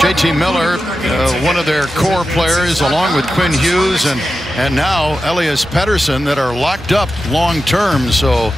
JT Miller, uh, one of their core players, along with Quinn Hughes and, and now Elias Pettersson that are locked up long term. So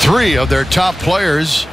three of their top players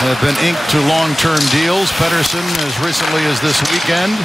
have been inked to long-term deals. Pettersson as recently as this weekend.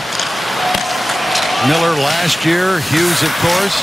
Miller last year. Hughes, of course.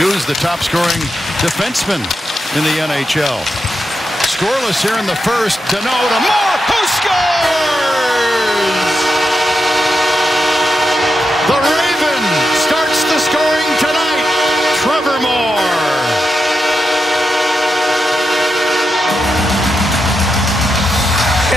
Hughes, the top-scoring defenseman in the NHL. Scoreless here in the first. Danault to Moore,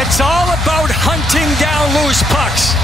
It's all about hunting down loose pucks.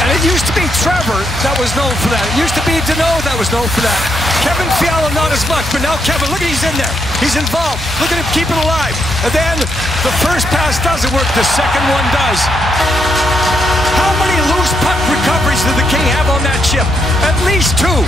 And it used to be Trevor that was known for that. It used to be Danault that was known for that. Kevin Fiala not as much, but now Kevin, look at he's in there. He's involved. Look at him keep it alive. And then the first pass doesn't work, the second one does. How many loose puck recoveries did the King have on that chip? At least two.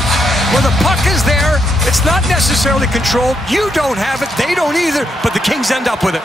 Where the puck is there, it's not necessarily controlled. You don't have it, they don't either, but the Kings end up with it.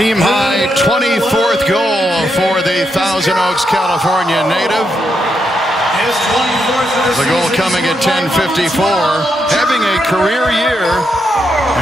Team high 24th goal for the Thousand Oaks, California native. The goal coming at 10.54. Having a career year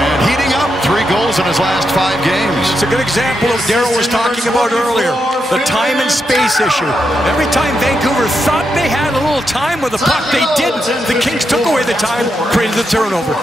and heating up three goals in his last five games. It's a good example of Daryl was talking about earlier, the time and space issue. Every time Vancouver thought they had a little time with the puck, they didn't. The Kings took away the time, created the turnover.